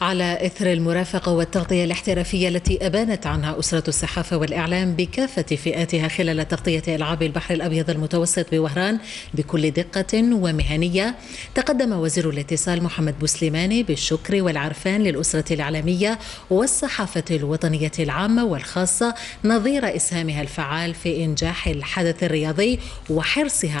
على إثر المرافقة والتغطية الاحترافية التي أبانت عنها أسرة الصحافة والإعلام بكافة فئاتها خلال تغطية ألعاب البحر الأبيض المتوسط بوهران بكل دقة ومهنية. تقدم وزير الاتصال محمد بوسليماني بالشكر والعرفان للأسرة الإعلامية والصحافة الوطنية العامة والخاصة نظير إسهامها الفعال في إنجاح الحدث الرياضي وحرصها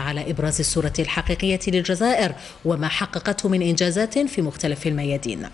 على إبراز الصورة الحقيقية للجزائر وما حققته من إنجازات في مختلف الميادين.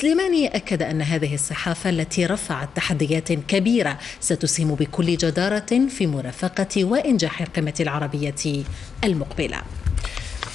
سليماني أكد أن هذه الصحافة التي رفعت تحديات كبيرة ستسهم بكل جدارة في مرافقة وإنجاح القمة العربية المقبلة.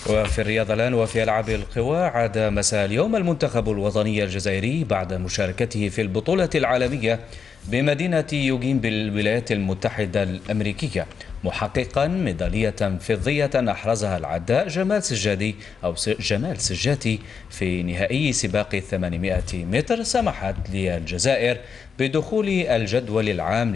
وفي الرياضة الآن وفي ألعاب القوى عاد مساء اليوم المنتخب الوطني الجزائري بعد مشاركته في البطولة العالمية بمدينة يوغين بالولايات المتحدة الأمريكية. محققا ميدالية فضية أحرزها العداء جمال سجادي أو جمال سجاتي في نهائي سباق 800 متر سمحت للجزائر بدخول الجدول العام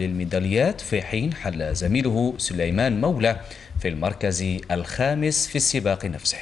للميداليات في حين حل زميله سليمان مولى في المركز الخامس في السباق نفسه.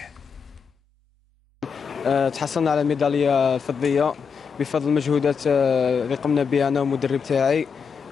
أه، تحصلنا على ميدالية فضية بفضل المجهودات أه، اللي قمنا بها أنا والمدرب تاعي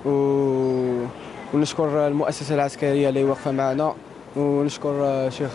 و... ونشكر المؤسسة العسكرية اللي واقفه معنا ونشكر شيخ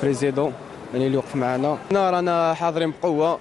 فريزيدو يعني اللي وقف معنا. رانا حاضرين بقوة.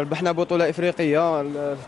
ربحنا بطولة إفريقية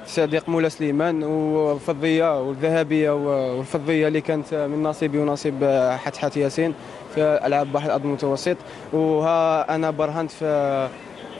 صديق مولا سليمان وفضيه والذهبية والفضية اللي كانت من نصيبي ونصيب حتحات ياسين في ألعاب بحر الأرض المتوسط. وها أنا برهنت في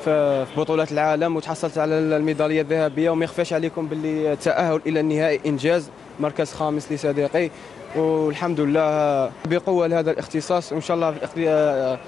في بطولات العالم وتحصلت على الميدالية الذهبية وما يخفاش عليكم باللي التاهل إلى النهائي إنجاز. مركز خامس لصديقي والحمد لله بقوة لهذا الاختصاص وإن شاء الله في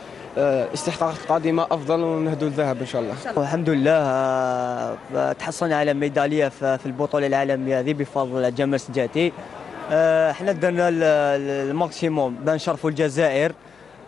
استحقاقات قادمة أفضل ونهدوا الذهب إن شاء الله. الحمد لله آه، تحصلنا على ميدالية في البطولة العالميه هذه بفضل جمال سجاتي. آه، إحنا درنا الماكسيموم بان نشرفوا الجزائر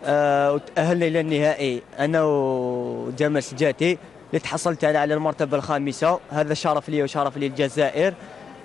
آه، وتأهلنا إلى النهائي أنا وجمال سجاتي اللي تحصلت أنا على المرتبة الخامسة هذا شرف لي وشرف للجزائر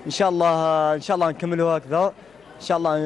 إن شاء الله إن شاء الله نكملوا هكذا. إن شاء الله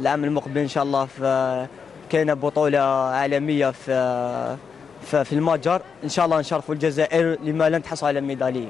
العام المقبل إن شاء الله في كاينة بطولة عالمية في في المتجر. إن شاء الله نشرفوا الجزائر لما لن تحصل على الميداليه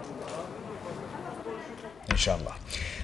إن شاء الله.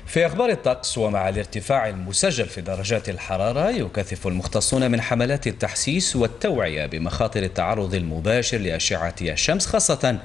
في أخبار الطقس ومع الارتفاع المسجل في درجات الحرارة يكثف المختصون من حملات التحسيس والتوعية بمخاطر التعرض المباشر لأشعة الشمس خاصة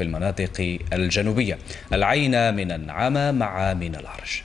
في المناطق الجنوبية. العين من النعامة مع من العرش.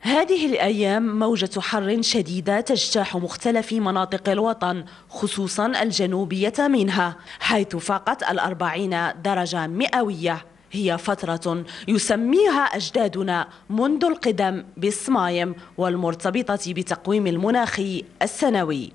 هذه الأيام موجة حر شديدة تجتاح مختلف مناطق الوطن خصوصا الجنوبية منها حيث فاقت الأربعين درجة مئوية. هي فترة يسميها أجدادنا منذ القدم بالصمايم والمرتبطة بتقويم المناخ السنوي.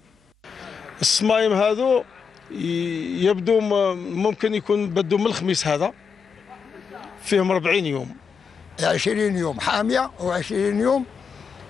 الصمايم هذو يبدو ممكن يكون بدوا من الخميس هذا. فيهم 40 يوم. 20 يوم حامية و20 يوم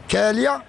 تالية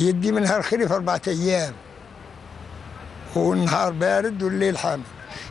يدي منها الخريف أربعة أيام والنهار بارد والليل حامي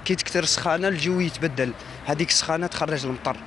كي تكثر السخانة الجو يتبدل. هذيك السخانة تخرج المطر.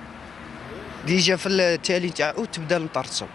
déjà في التالي تاعو تبدا المطر تصب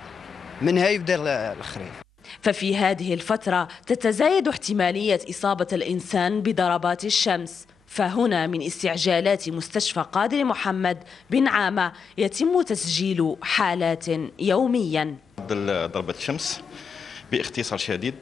منها يبدا الخريف. ففي هذه الفترة تتزايد احتمالية إصابة الإنسان بضربات الشمس. فهنا من استعجالات مستشفى قادر محمد بن عامة يتم تسجيل حالات يوميا. ضربة الشمس باختصار شديد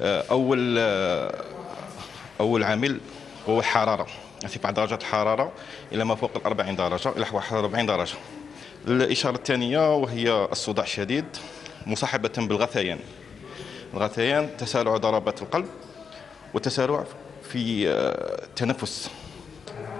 أول أول عامل هو الحرارة ارتفاع درجات الحرارة إلى ما فوق ال 40 درجة إلى 41 درجة. الإشارة الثانية وهي الصداع الشديد مصاحبة بالغثيان. الغثيان تسارع ضربات القلب وتسارع في التنفس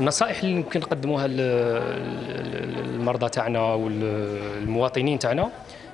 النصائح اللي يمكن نقدموها للمرضى تاعنا والمواطنين تاعنا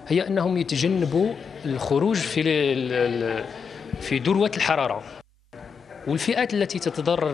هي انهم يتجنبوا الخروج في في ذروة الحرارة. والفئات التي تتضرر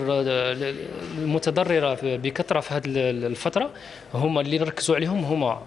المتضررة بكثرة في هذه الفترة هما اللي نركزوا عليهم هما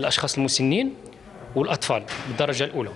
الأشخاص المسنين والأطفال بالدرجة الأولى.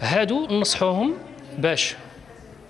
هادو ننصحوهم باش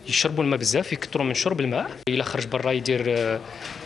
يشربوا الماء بزاف يكثروا من شرب الماء. إلا خرج برا يدير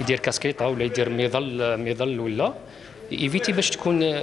يدير كاسكيطه ولا يدير مظل مظل ولا ايفيتي باش تكون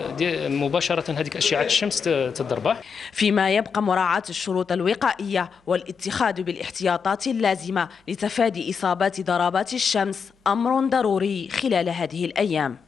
مباشرة هذيك أشعة الشمس تضربه. فيما يبقى مراعاة الشروط الوقائية والاتخاذ بالإحتياطات اللازمة لتفادي إصابات ضربات الشمس أمر ضروري خلال هذه الأيام.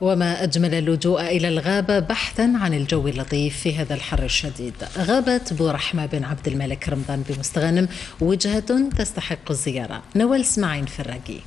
وما أجمل اللجوء إلى الغابة بحثا عن الجو اللطيف في هذا الحر الشديد. غابة بورحمة بن عبد الملك رمضان بمستغانم وجهة تستحق الزيارة. نوال إسماعيل فراقي.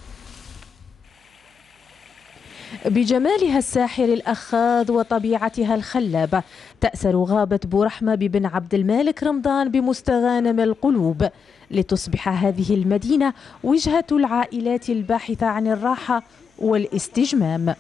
بجمالها الساحر الأخاذ وطبيعتها الخلابة تأسر غابة بورحمة ببن عبد المالك رمضان بمستغانم القلوب. لتصبح هذه المدينة وجهة العائلات الباحثة عن الراحة والاستجمام.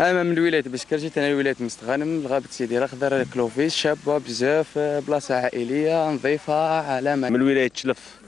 أنا من الولاية بشكر جيت أنا الولاية مستغانم غابة سيدي رخضر كلوفيس شابة بزاف بلاصة عائلية نظيفة علامة من ولاية تشلف.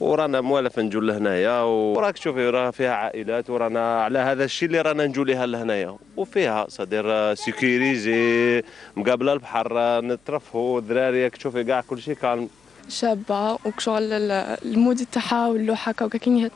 ورانا موالف نجو لهنايا وراك تشوفي راه فيها عائلات ورانا على هذا الشيء اللي رانا نجو لها لهنايا. وفيها c'est-à-dire sécurisée مقابلة البحر نترفهوا الدراري تشوفي كاع كل شيء كان شابة وشغل ال mode تاعها واللوحة هكا كاين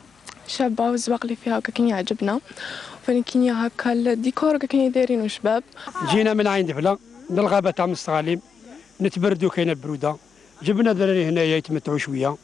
شابة والزواق اللي فيها هكا كاين يعجبنا ثاني كاين هكا الديكور كاين دايرينو شباب. جينا من عين دفله من الغابه تاع مستغانم نتبردوا كاينة برودة. جبنا دراري هنايا يتمتعوا شوية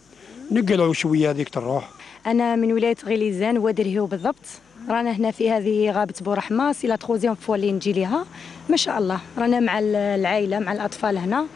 نقلعوا شوية هذيك الروح. أنا من ولاية غليزان واد ارهيو بالضبط. رانا هنا في هذه غابة بورحمه c'est la troisième fois اللي نجي ليها. ما شاء الله رانا مع العائلة مع الأطفال هنا.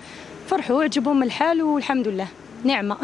فرحوا عجبهم الحال والحمد لله. نعمة.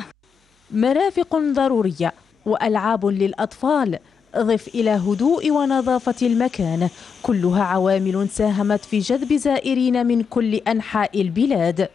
مرافق ضرورية وألعاب للأطفال. ضف إلى هدوء ونظافة المكان. كلها عوامل ساهمت في جذب زائرين من كل أنحاء البلاد.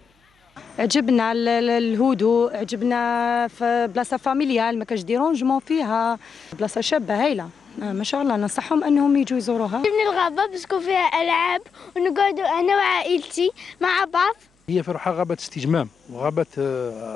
عجبنا الهدوء عجبنا في بلاصة familiale ما كاش dérangement فيها. بلاصة شابة هايلة. ما شاء الله ننصحهم أنهم يجوا يزوروها. عجبني الغابة parce que فيها ألعاب ونقعدوا أنا وعائلتي مع بعض. هي في روحها غابة استجمام وغابه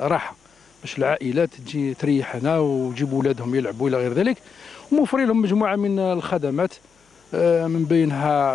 راحة باش العائلات تجي تريح هنا ويجيبوا ولادهم يلعبوا إلى غير ذلك. موفرين لهم مجموعة من الخدمات من بينها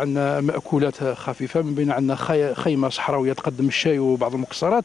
عندنا مأكولات خفيفة من بين عندنا خيمة صحراوية تقدم الشاي وبعض المكسرات.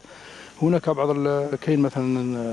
هناك بعض كاين مثلا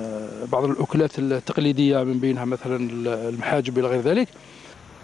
بعض الأكلات التقليدية من بينها مثلا المحاجب إلى غير ذلك.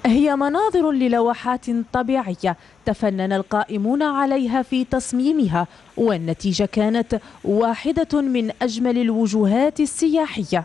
هي مناظر للوحات طبيعية تفنن القائمون عليها في تصميمها والنتيجة كانت واحدة من أجمل الوجوهات السياحية.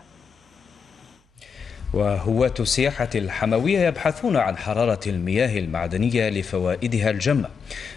وهواة السياحة الحموية يبحثون عن حرارة المياه المعدنية لفوائدها الجمة.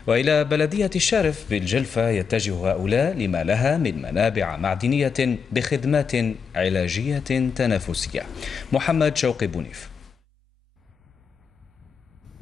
وإلى بلدية الشارف بالجلفة يتجه هؤلاء لما لها من منابع معدنية بخدمات علاجية تنافسية. محمد شوقي بونيف.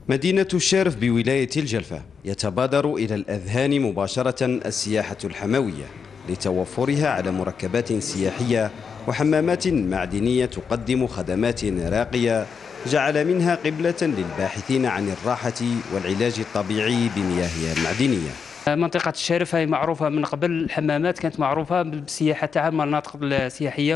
مدينة الشارف بولاية الجلفة يتبادر إلى الأذهان مباشرة السياحة الحموية لتوفرها على مركبات سياحية وحمامات معدنية تقدم خدمات راقية جعل منها قبلة للباحثين عن الراحة والعلاج الطبيعي بمياهها المعدنية منطقة الشارف هي معروفة من قبل الحمامات كانت معروفة بالسياحة تاعها المناطق السياحية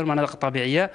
والمناطق الطبيعية.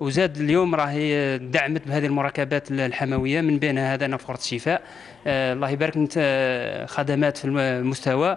وزاد اليوم راهي دعمت بهذه المركبات الحموية من بينها هذا نفقه الشفاء. آه الله يبارك انت خدمات في المستوى.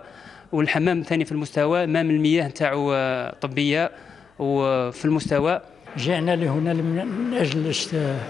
والحمام الثاني في المستوى امام المياه نتاعو طبية. وفي المستوى جئنا لهنا من أجل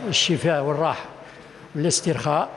الشفاء والراحة والاسترخاء.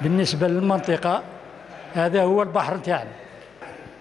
بالنسبة للمنطقة هذا هو البحر تاعنا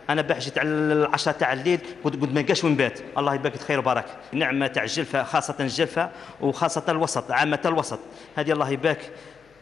أنا باح جيت على العشرة تاع الليل قلت ما نلقاش وين بات الله يبارك خير وبركه النعمه تاع الجلفة خاصة الجلفة وخاصة الوسط عامة الوسط. هذه الله يبارك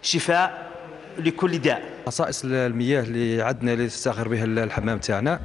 شفاء لكل داء. خصائص المياه اللي عندنا اللي تستاخر بها الحمام تاعنا.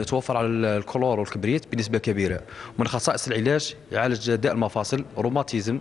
يتوفر على الكلور والكبريت بنسبة كبيرة. من خصائص العلاج يعالج داء المفاصل روماتيزم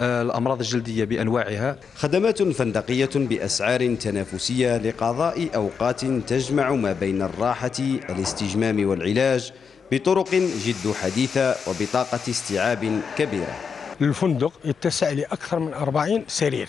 الأمراض الجلدية بأنواعها. خدمات فندقية بأسعار تنافسية لقضاء أوقات تجمع ما بين الراحة الاستجمام والعلاج بطرق جد حديثة وبطاقة استيعاب كبيرة. الفندق يتسع لأكثر من 40 سرير.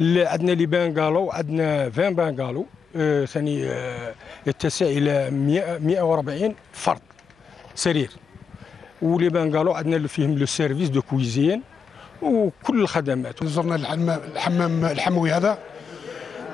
عندنا les bungalows عندنا 20 bungalow ثاني آه يتسع إلى 100 140 فرد. سرير. و les bungalows عندنا فيهم le service de cuisine وكل الخدمات. زرنا الحمام الحمام الحموي هذا.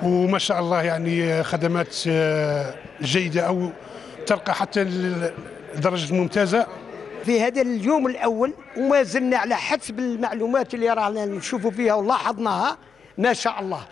وما شاء الله يعني خدمات جيدة أو ترقى حتى لدرجه ممتازة. في هذا اليوم الأول وما زلنا على حسب المعلومات اللي رانا نشوفوا فيها ولاحظناها ما شاء الله.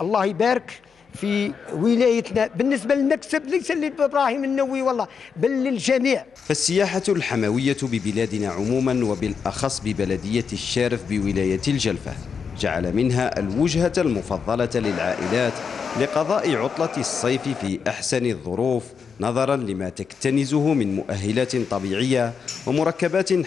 الله يبارك. في ولايتنا. بالنسبة للمكسب ليس لإبراهيم النووي والله بل للجميع. فالسياحة الحمويه ببلادنا عموما وبالأخص ببلدية الشارف بولاية الجلفة جعل منها الوجهة المفضلة للعائلات لقضاء عطلة الصيف في أحسن الظروف نظرا لما تكتنزه من مؤهلات طبيعية ومركبات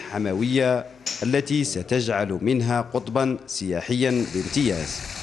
حمويه التي ستجعل منها قطبا سياحيا بامتياز.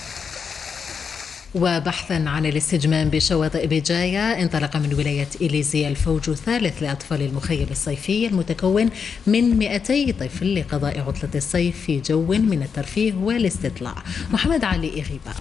وبحثا عن الاستجمام بشواطئ بجاية انطلق من ولاية إليزي الفوج الثالث لأطفال المخيم الصيفي المتكون من 200 طفل لقضاء عطلة الصيف في جو من الترفيه والاستطلاع. محمد علي إغيبا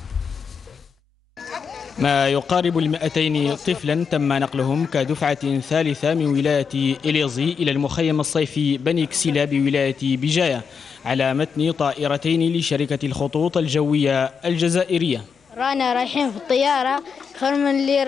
ما يقارب المائتين طفلا تم نقلهم كدفعة ثالثة من ولاية إليزي إلى المخيم الصيفي بني كسيلا بولاية بجاية على متن طائرتين لشركة الخطوط الجوية الجزائرية. رانا رايحين في الطيارة خير من اللي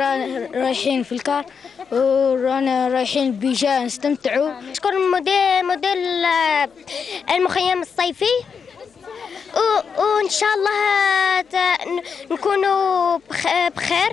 رايحين في الكار ورانا رايحين بجاء نستمتعوا. نشكر مدير مدير المخيم الصيفي؟ وإن شاء الله نكونوا بخير.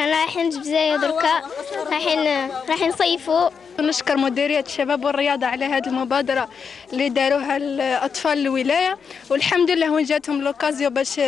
أنا رايحين الجزائر دركا رايحين رايحين نصيفوا. نشكر مديرية الشباب والرياضة على هذه المبادرة اللي داروها الأطفال الولاية والحمد لله وين جاتهم لوكازيو باش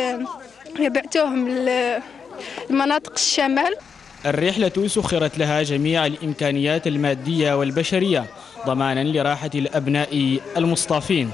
يبعتوهم لمناطق الشمال. الرحلة سخرت لها جميع الإمكانيات المادية والبشرية ضمانا لراحة الأبناء المصطافين.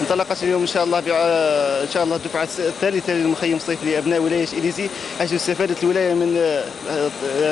انطلقت اليوم إن شاء الله إن شاء الله الدفعه الثالثة للمخيم الصيفي لأبناء ولاية إليزي حيث استفادت الولاية من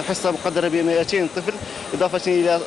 حصة مقدرة ب 200 طفل إضافة إلى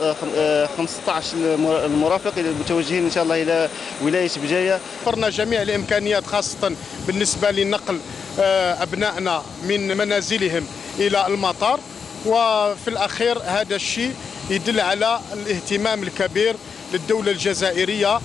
15 المرافق المتوجهين إن شاء الله إلى ولاية بجاية. وفرنا جميع الإمكانيات خاصة بالنسبة لنقل أبنائنا من منازلهم إلى المطار. وفي الأخير هذا الشيء يدل على الاهتمام الكبير للدولة الجزائرية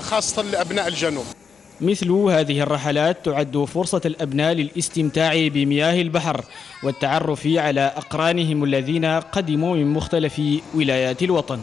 خاصة لأبناء الجنوب. مثل هذه الرحلات تعد فرصة الأبناء للاستمتاع بمياه البحر والتعرف على أقرانهم الذين قدموا من مختلف ولايات الوطن.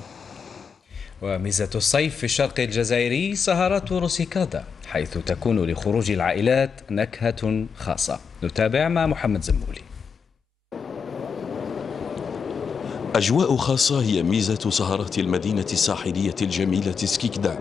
وميزة الصيف في الشرق الجزائري سهرات روسيكادا. حيث تكون لخروج العائلات نكهة خاصة. نتابع مع محمد زمولي. أجواء خاصة هي ميزة سهرات المدينة الساحلية الجميلة سكيكدا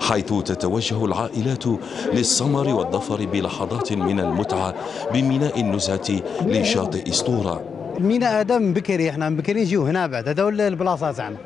حيث تتوجه العائلات للسمر والظفر بلحظات من المتعة بميناء النزهة لشاطئ إسطورة. الميناء هذا من بكري إحنا من بكري نجيو هنا بعد هذا هو البلاصة تاعنا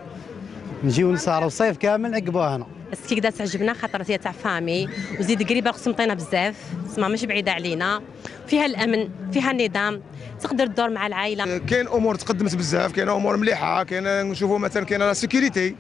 نجيو نسهروا الصيف كامل نعقبوها هنا. السكيكدا تعجبنا خاطر هي تاع فامي وزيد قريبة قسمطينه بزاف. تسمى مش بعيدة علينا. فيها الأمن فيها النظام. تقدر تدور مع العائلة. كاين أمور تقدمت بزاف كاين أمور مليحة كاين نشوفوا مثلا كاين la sécurité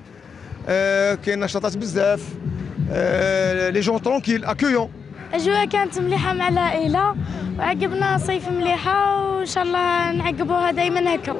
آه، كاين نشاطات بزاف. les gens tranquilles aucun أجواء كانت مليحة مع العائلة وعقبنا صيف مليحة وإن شاء الله نعقبوها دائما هكا.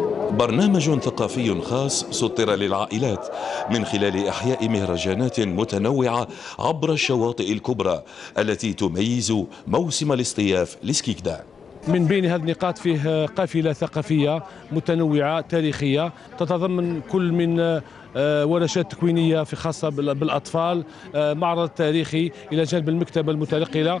برنامج ثقافي خاص سطر للعائلات من خلال إحياء مهرجانات متنوعة عبر الشواطئ الكبرى التي تميز موسم الاصطياف لسكيكدا. من بين هذه النقاط فيه قافلة ثقافية متنوعة تاريخية تتضمن كل من ورشات تكوينية في خاصة بالأطفال آه، معرض تاريخي إلى جانب المكتبة المتنقلة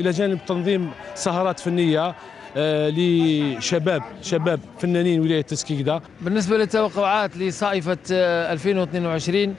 إلى جانب تنظيم سهرات فنية آه، لشباب شباب فنانين ولاية تسكيكدا. بالنسبة للتوقعات لصائفة 2022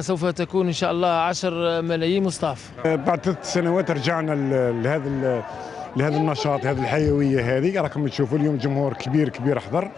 سوف تكون إن شاء الله 10 ملايين. مصطاف بعد ثلاث سنوات رجعنا لهذا لهذا النشاط هذه الحيوية هذه. راكم تشوفوا اليوم جمهور كبير كبير حضر آه،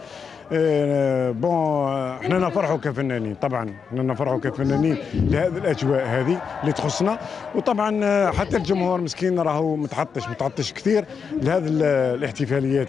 بون إحنا نفرحوا كفنانين طبعا إحنا نفرحوا كفنانين لهذه الأجواء هذه اللي تخصنا. وطبعا آه، حتى الجمهور مسكين راهو متعطش متعطش كثير لهذه الاحتفاليات.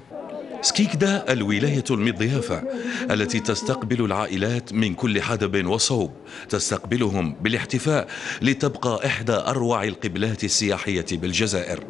سكيكدا الولاية المضيافة التي تستقبل العائلات من كل حدب وصوب. تستقبلهم بالاحتفاء لتبقى إحدى أروع القبلات السياحية بالجزائر.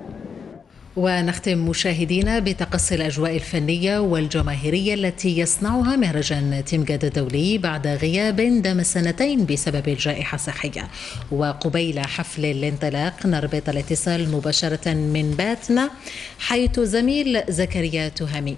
ونختم مشاهدينا بتقصي الأجواء الفنية والجماهيرية التي يصنعها مهرجان تيمجاد الدولي بعد غياب دام سنتين بسبب الجائحة الصحية وقبيل حفل الانطلاق نربط الاتصال مباشرة من باتنا حيث زميل زكريا تهامي.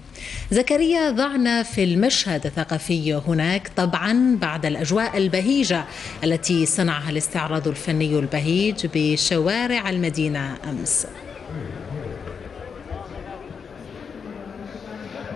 زكريا ضعنا في المشهد الثقافي هناك طبعا بعد الأجواء البهيجة التي صنعها الاستعراض الفني البهيج بشوارع المدينة أمس.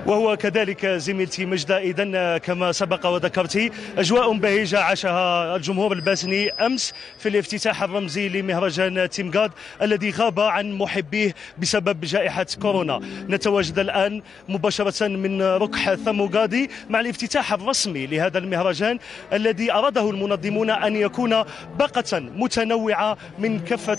وهو كذلك زميلتي مجدة. إذا كما سبق وذكرت أجواء بهيجة عاشها الجمهور الباسني أمس في الافتتاح الرمزي لمهرجان تيمغاد الذي غاب عن محبيه بسبب جائحة كورونا. نتواجد الآن مباشرة من ركح ثموغادي مع الافتتاح الرسمي لهذا المهرجان الذي أراده المنظمون أن يكون باقة متنوعة من كافة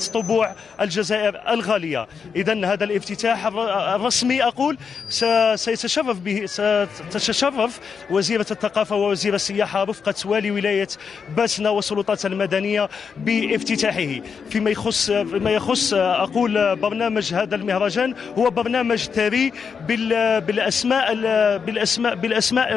طبوع الجزائر الغالية. إذا هذا الافتتاح الرسمي أقول سيتشكل تتشرف به ستتشرف وزيرة الثقافة ووزير السياحة رفقة والي ولاية باسنا والسلطات المدنية بافتتاحه. فيما يخص فيما يخص أقول برنامج هذا المهرجان هو برنامج ثري بالأسماء بالأسماء بالأسماء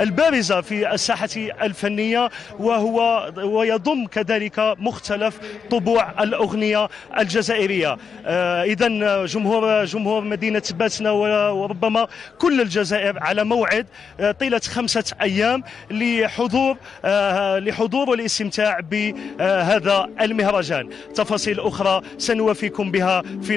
البارزة في الساحة الفنية وهو ويضم كذلك مختلف طبوع الأغنية الجزائرية. آه، إذا جمهور جمهور مدينة باسنا وربما كل الجزائر على موعد آه، طيلة خمسة أيام لحضور آه، لحضور والاستمتاع بهذا المهرجان. تفاصيل أخرى سنوافيكم بها في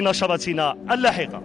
نشرتنا اللاحقة.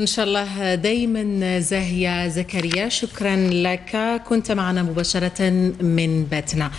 إن شاء الله دايما زاهية زكريا شكرا لك. كنت معنا مباشرة من باتنا.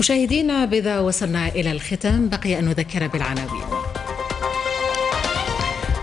مشاهدينا بذا وصلنا إلى الختام بقي أن نذكر بالعناوين.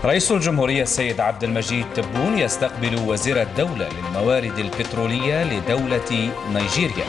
رئيس الجمهورية السيد عبد المجيد تبون يستقبل وزير الدولة للموارد البترولية لدولة نيجيريا.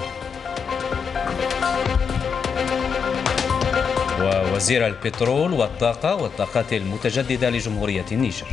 ووزير البترول والطاقة والطاقات المتجددة لجمهورية النيجر.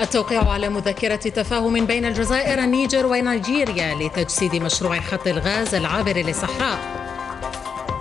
التوقيع على مذكرة تفاهم بين الجزائر النيجر ونيجيريا لتجسيد مشروع خط الغاز العابر للصحراء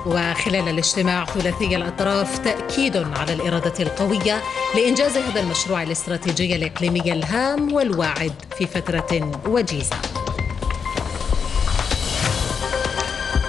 وخلال الاجتماع ثلاثي الأطراف تأكيد على الإرادة القوية لإنجاز هذا المشروع الاستراتيجي الإقليمي الهام والواعد في فترة وجيزة.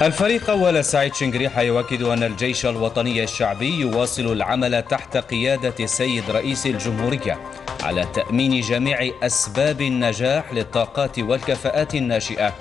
الفريق أول سعيد شنقريحة يؤكد أن الجيش الوطني الشعبي يواصل العمل تحت قيادة السيد رئيس الجمهورية على تأمين جميع أسباب النجاح للطاقات والكفاءات الناشئة.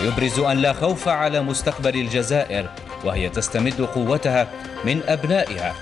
ويبرز أن لا خوف على مستقبل الجزائر وهي تستمد قوتها من أبنائها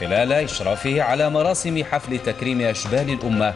خلال إشرافه على مراسم حفل تكريم أشبال الأمة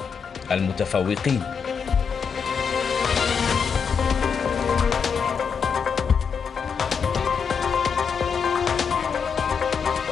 المتفوقين.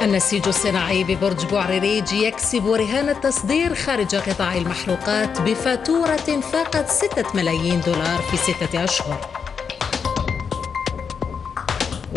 النسيج الصناعي ببرج بوعريريج يكسب رهان التصدير خارج قطاع المحروقات بفاتورة فاقت 6 ملايين دولار في ستة أشهر.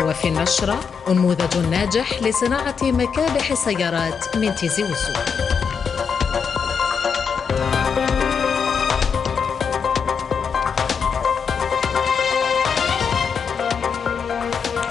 وفي النشرة نموذج ناجح لصناعة مكابح السيارات من تيزي وسو.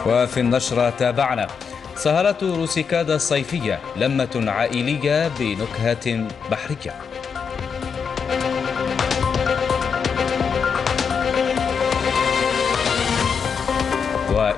وفي النشرة تابعنا سهرة روسيكادا الصيفية لمة عائلية بنكهة بحرية.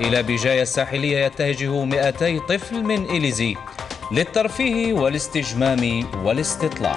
وإلى بجاية الساحلية يتهجه 200 طفل من إليزي للترفيه والاستجمام والاستطلاع.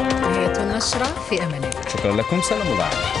نهاية النشرة في أمان الله. شكرا لكم سلام الله عليكم.